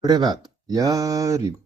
Привет, я Рік.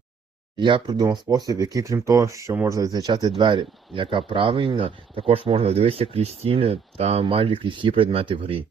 Я придумав спосіб, який, крім того, що можна визначати двері, яка правильна, також можна дивитися крізь стіни та майже крізь всі предмети в грі.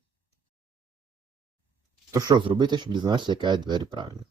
То що зробити, щоб дізнатися, яка є двері правильна?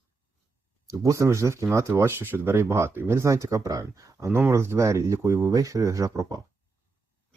Допустимо, жили в кімнаті, бачите, що дверей багато, і ви не знаєте, яка правильна, а номер з двері, якої ви вийшли, вже пропав.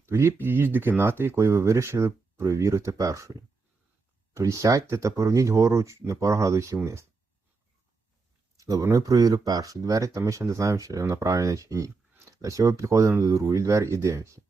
Тоді підійдіть до кімнати, якої ви вирішили перевірити першою. Присядьте та поверніть гору на пару градусів вниз. Добре, ну і провірю першу двері, та ми ще не знаємо, чи вона правильна чи ні. Для цього підходимо до другої двері і дивимося.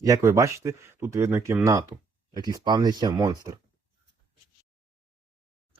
Як ви бачите, тут видно кімнату, в спавниться монстр.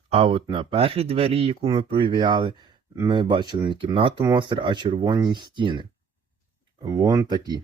А от на першій двері, яку ми провіряли, ми бачили не кімнату монстра, а червоні стіни. Вон такі.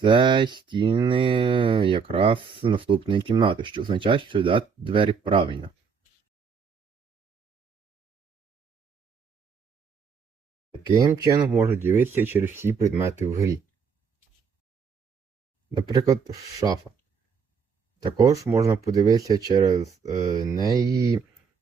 Це стіни якраз наступної кімнати, що означає, що двері правильно. Таким чином можна дивитися через всі предмети в грі. Наприклад, шафа. Також можна подивитися через е, неї,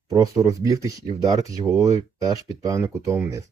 просто розбігтись і вдаритись головою теж під певним кутом вниз.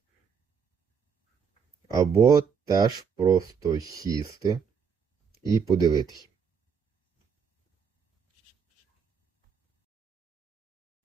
Або теж просто сісти і подивитись.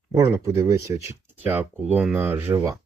Можна подивитися, чи ця колона жива.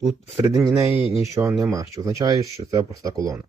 Тут всередині неї нічого нема, що означає, що це проста колона.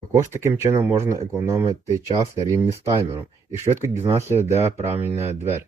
Також таким чином можна економити час на рівні з таймером і швидко дізнатися, де правильна двері.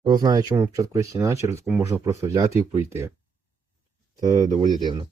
Хто знає, чому початку стіна, через яку можна просто взяти і пройти. Це доволі дивно.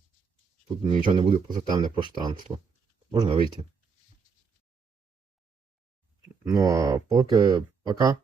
Тут нічого не буде, просто темне пространство. Можна вийти. Ну а поки пока.